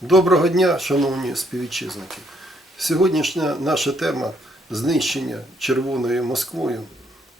Доброго дня, шановні співвітчизники. Сьогоднішня наша тема знищення Червоною Москвою,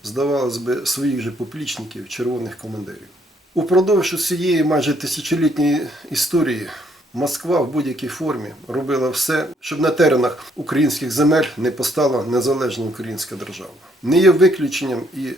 здавалось би, своїх же поплічників, червоних командирів. Упродовж усієї майже тисячолітньої історії Москва в будь-якій формі робила все, щоб на теренах українських земель не постала незалежна українська держава. Не є виключенням і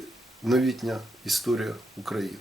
новітня історія України.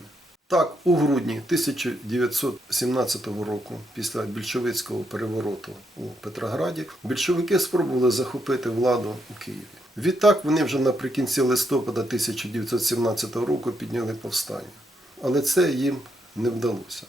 Так, у грудні 1917 року, після більшовицького перевороту у Петрограді, більшовики спробували захопити владу у Києві. Відтак вони вже наприкінці листопада 1917 року підняли повстання. Але це їм не вдалося.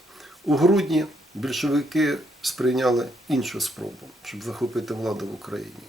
У грудні більшовики сприйняли іншу спробу, щоб захопити владу в Україні.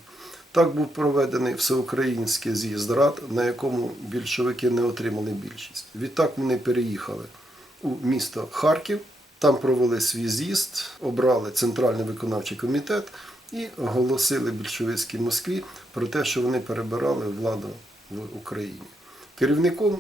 Так був проведений всеукраїнський з'їзд рад, на якому більшовики не отримали більшість. Відтак вони переїхали у місто Харків, там провели свій з'їзд, обрали центральний виконавчий комітет і оголосили більшовицькій Москві про те, що вони перебирали владу в Україні. Керівником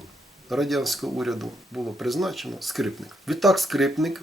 радянського уряду було призначено скрипник. Відтак скрипник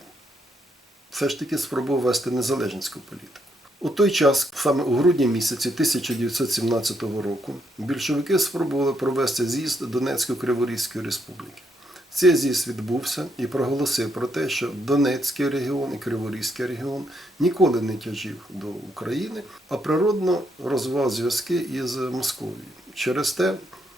все ж таки спробував вести незалежницьку політику. У той час, саме у грудні місяці 1917 року, більшовики спробували провести з'їзд Донецько-Криворізької республіки. Цей з'їзд відбувся і проголосив про те, що Донецький регіон і Криворізький регіон ніколи не тяжів до України, а природно розвивав зв'язки із Московією. Через те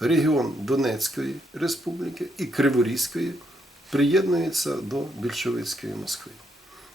регіон Донецької республіки і Криворізької приєднується до більшовицької Москви.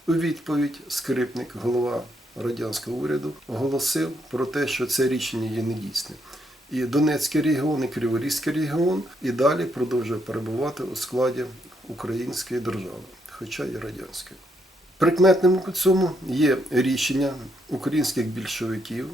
У відповідь скрипник, голова радянського уряду, оголосив про те, що це рішення є недійсним. І Донецький регіон, і Криворізький регіон і далі продовжує перебувати у складі української держави, хоча і радянської. Прикметним у цьому є рішення українських більшовиків,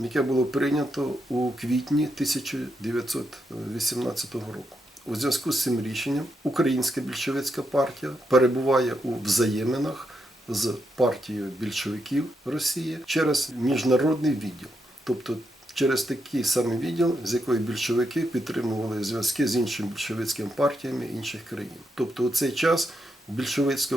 яке було прийнято у квітні 1918 року. У зв'язку з цим рішенням Українська більшовицька партія перебуває у взаєминах з партією більшовиків Росії через міжнародний відділ, тобто через такий самий відділ, з якої більшовики підтримували зв'язки з іншими більшовицькими партіями інших країн. Тобто у цей час більшовицька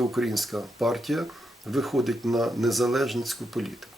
українська партія виходить на незалежницьку політику.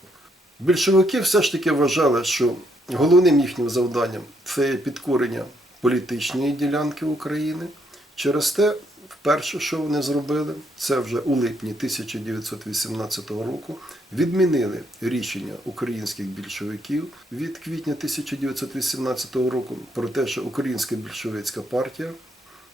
Більшовики все ж таки вважали, що головним їхнім завданням це підкорення політичної ділянки України. Через те, вперше, що вони зробили, це вже у липні 1918 року, відмінили рішення українських більшовиків від квітня 1918 року про те, що Українська більшовицька партія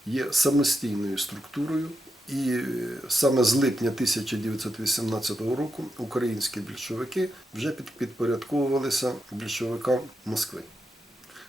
є самостійною структурою. І е, саме з липня 1918 року українські більшовики вже під- підпорядковувалися більшовикам Москви.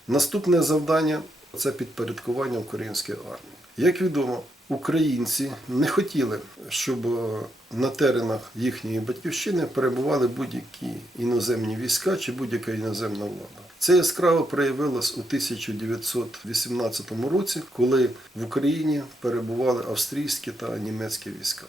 Наступне завдання це підпорядкування української армії. Як відомо, українці не хотіли, щоб е, на теренах їхньої батьківщини перебували будь-які іноземні війська чи будь-яка іноземна влада. Це яскраво проявилось у 1918 році, коли в Україні перебували австрійські та німецькі війська.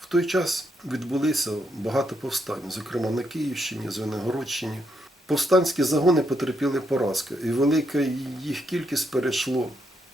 В той час відбулися багато повстань, зокрема на Київщині, Звенигородщині. Повстанські загони потерпіли поразки, і велика їх кількість перейшло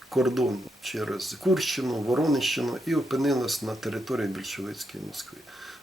кордон через Курщину, Воронищину і опинилась на території більшовицької Москви.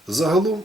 Загалом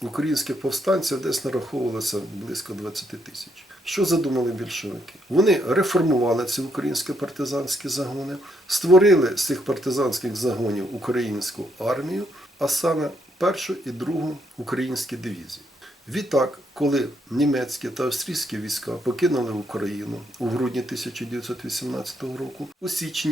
українських повстанців десь нараховувалося близько 20 тисяч. Що задумали більшовики? Вони реформували ці українські партизанські загони, створили з цих партизанських загонів українську армію, а саме першу і другу українські дивізії. Відтак, коли німецькі та австрійські війська покинули Україну у грудні 1918 року, у січні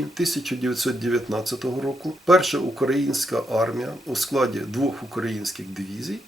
1919 року перша українська армія у складі двох українських дивізій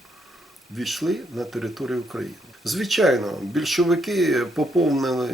війшли на територію України. Звичайно, більшовики поповнили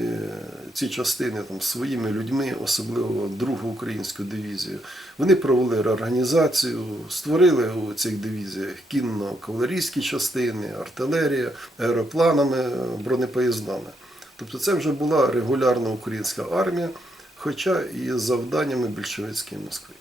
ці частини там своїми людьми, особливо другу українську дивізію. Вони провели реорганізацію, створили у цих дивізіях кінно-кавалерійські частини, артилерія, аеропланами, бронепоїздами. Тобто це вже була регулярна українська армія, хоча і завданнями більшовицької Москви.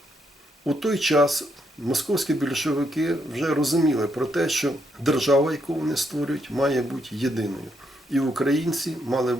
У той час московські більшовики вже розуміли про те, що держава, яку вони створюють, має бути єдиною. і українці мали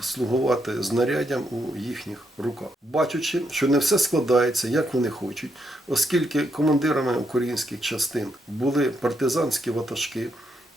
слугувати знаряддям у їхніх руках. Бачучи, що не все складається, як вони хочуть, оскільки командирами українських частин були партизанські ватажки,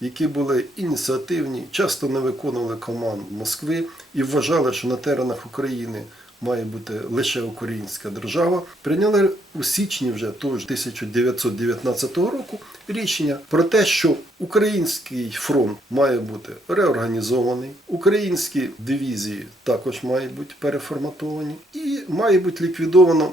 які були ініціативні, часто не виконували команд Москви і вважали, що на теренах України має бути лише українська держава, прийняли у січні вже того ж 1919 року рішення про те, що український фронт має бути реорганізований, українські дивізії також мають бути переформатовані, і має бути ліквідовано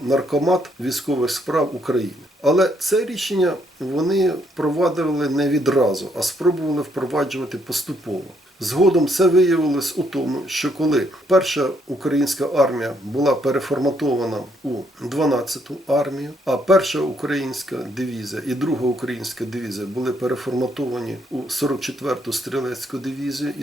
наркомат військових справ України. Але це рішення вони впровадили не відразу, а спробували впроваджувати поступово. Згодом це виявилось у тому, що коли перша українська армія була переформатована у 12-ту армію, а перша українська дивізія і друга українська дивізія були переформатовані у 44-ту стрілецьку дивізію і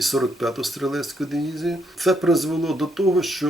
45-ту стрілецьку дивізію, це призвело до того, що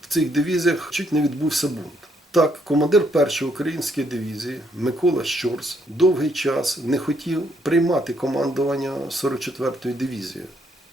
в цих дивізіях чуть не відбувся бунт. Так, командир першої української дивізії Микола Щорс довгий час не хотів приймати командування 44-ї дивізії.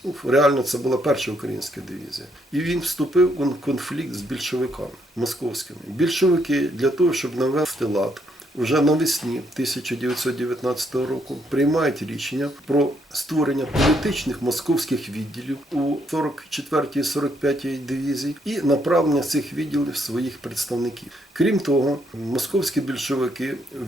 Ну, реально, це була перша українська дивізія. І він вступив у конфлікт з більшовиками московськими. Більшовики для того, щоб навести лад, вже навесні 1919 року приймають рішення про створення політичних московських відділів у 44-й 45-й дивізії і направлення цих відділів своїх представників. Крім того, московські більшовики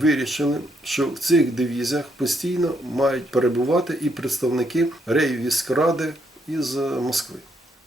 вирішили, що в цих дивізіях постійно мають перебувати і представники рейвіськради із Москви.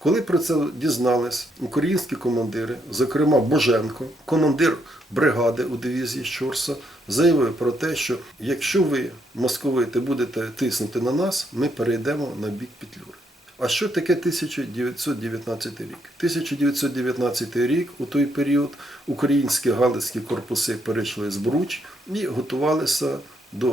Коли про це дізнались українські командири, зокрема Боженко, командир бригади у дивізії Щорса, заявив про те, що якщо ви, московити, будете тиснути на нас, ми перейдемо на бік Петлюри. А що таке 1919 рік? 1919 рік у той період українські галицькі корпуси перейшли з Бруч і готувалися до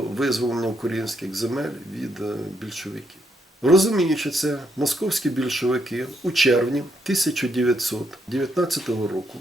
визволення українських земель від е, більшовиків. Розуміючи це, московські більшовики у червні 1919 року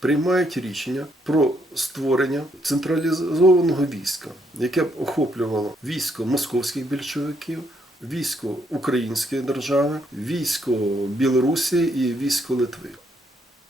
приймають рішення про створення централізованого війська, яке б охоплювало військо московських більшовиків, військо Української держави, військо Білорусі і військо Литви.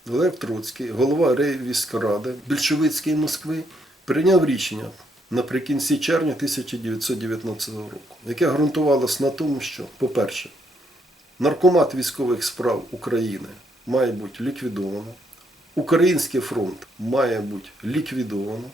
Лев Троцький, голова Рейвійськради більшовицької Москви, прийняв рішення наприкінці червня 1919 року, яке ґрунтувалося на тому, що, по-перше, наркомат військових справ України має бути ліквідовано, Український фронт має бути ліквідовано,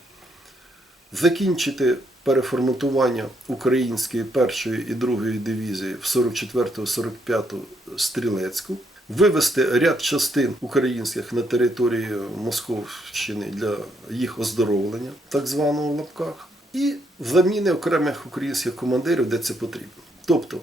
закінчити переформатування української першої і другої дивізії в 44-45 стрілецьку, вивести ряд частин українських на територію Московщини для їх оздоровлення, так званого в лапках, і заміни окремих українських командирів, де це потрібно. Тобто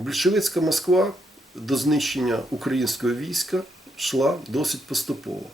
більшовицька Москва до знищення українського війська йшла досить поступово.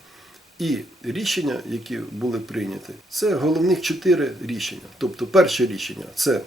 І рішення, які були прийняті, це головних чотири рішення. Тобто, перше рішення це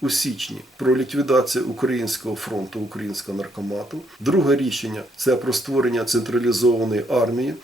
у січні про ліквідацію Українського фронту, українського наркомату. Друге рішення це про створення централізованої армії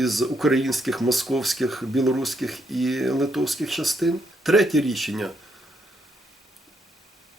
із українських, московських, білоруських і литовських частин. Третє рішення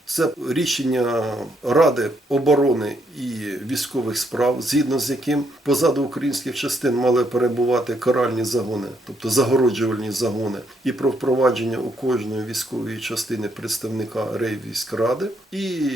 це рішення Ради оборони і військових справ, згідно з яким позаду українських частин мали перебувати каральні загони, тобто загороджувальні загони, і про впровадження у кожної військової частини представника Рейвійськради. І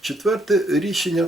четверте рішення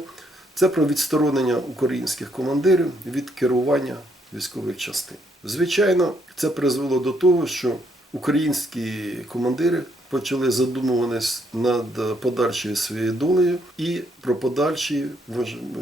це про відсторонення українських командирів від керування військових частин. Звичайно, це призвело до того, що українські командири почали задумуватись над подальшою своєю долею і про подальші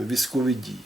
військові дії.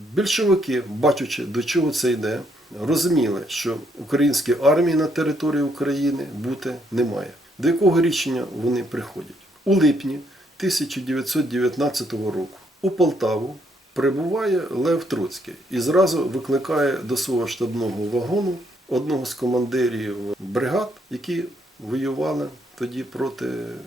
Більшовики, бачачи, до чого це йде, розуміли, що української армії на території України бути немає. До якого рішення вони приходять? У липні 1919 року у Полтаву прибуває Лев Троцький і зразу викликає до свого штабного вагону одного з командирів бригад, які воювали тоді проти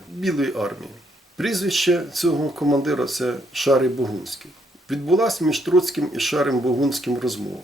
Білої армії. Прізвище цього командира це Шарий Богунський. Відбулася між Троцьким і Шарем Богунським розмова.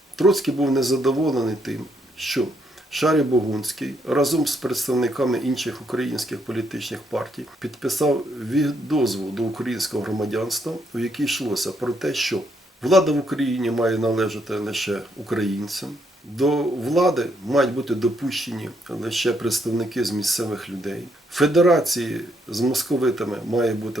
Троцький був незадоволений тим, що Шарі Богунський разом з представниками інших українських політичних партій підписав відозву до українського громадянства, у якій йшлося про те, що влада в Україні має належати лише українцям. До влади мають бути допущені лише представники з місцевих людей. Федерації з московитами має бути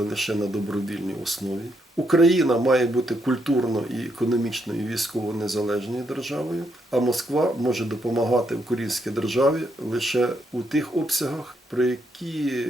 лише на добровільній основі. Україна має бути культурно і економічно і військово незалежною державою, а Москва може допомагати українській державі лише у тих обсягах, про які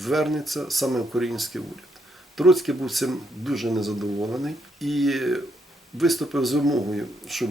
звернеться саме український уряд. Троцький був цим дуже незадоволений і виступив з вимогою, щоб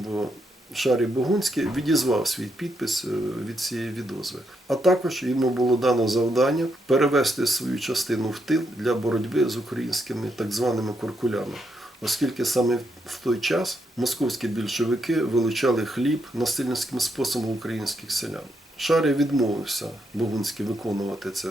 Шарі Богунський відізвав свій підпис е, від цієї відозви. А також йому було дано завдання перевести свою частину в тил для боротьби з українськими так званими куркулями, оскільки саме в той час московські більшовики вилучали хліб насильницьким способом українських селян. Шарі відмовився Богунський виконувати це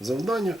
завдання,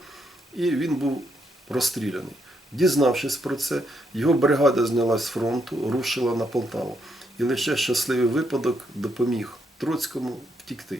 і він був розстріляний. Дізнавшись про це, його бригада знялась з фронту, рушила на Полтаву. І лише щасливий випадок допоміг Троцькому втікти.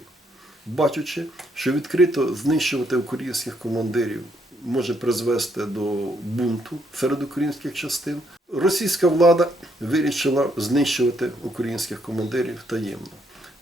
Бачучи, що відкрито знищувати українських командирів може призвести до бунту серед українських частин, російська влада вирішила знищувати українських командирів таємно.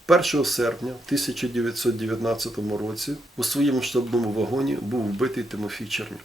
1 серпня 1919 році у своєму штабному вагоні був вбитий Тимофій Чернюк.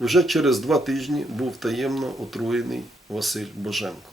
Уже через два тижні був таємно отруєний Василь Боженко.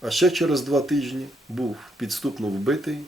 А ще через два тижні був підступно вбитий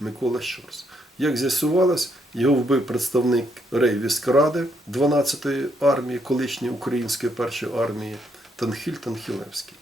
Микола Щорс. Як з'ясувалось, його вбив представник Рейвіськради 12-ї армії, колишньої української першої армії Танхіль Танхілевський.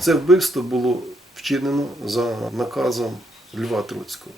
Це вбивство було вчинено за наказом Льва Троцького.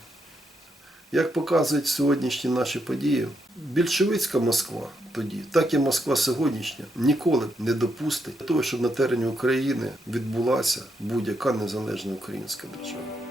Як показують сьогоднішні наші події, більшовицька Москва тоді, так і Москва сьогоднішня, ніколи не допустить того, щоб на терені України відбулася будь-яка незалежна українська держава.